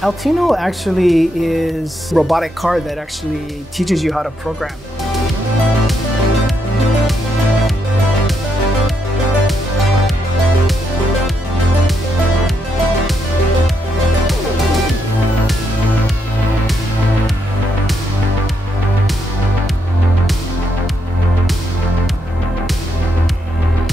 Altino actually is a robotic car that actually teaches you how to program.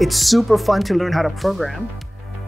It's super fun to learn how to program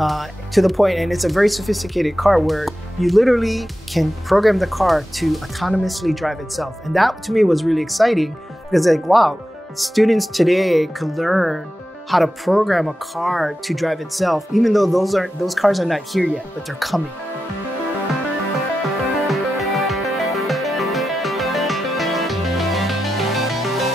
uh, to the point, and it's a very sophisticated car where you literally can program the car to autonomously drive itself. And that to me was really exciting because like, wow, students today could learn how to program a car to drive itself, even though those are those cars are not here yet, but they're coming.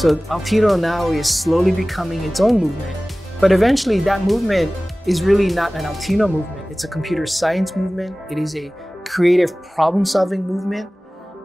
So Altino now is slowly becoming its own movement. But eventually that movement is really not an Altino movement. It's a computer science movement. It is a creative problem solving movement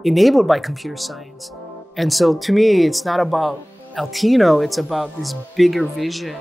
enabled by computer science. And so to me, it's not about Altino, it's about this bigger vision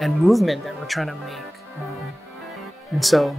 and movement that we're trying to make. Um, and so,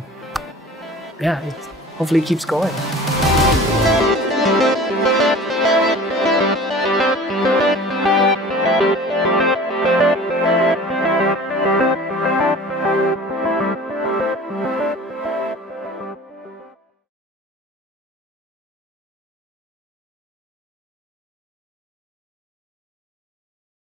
yeah, it hopefully keeps going.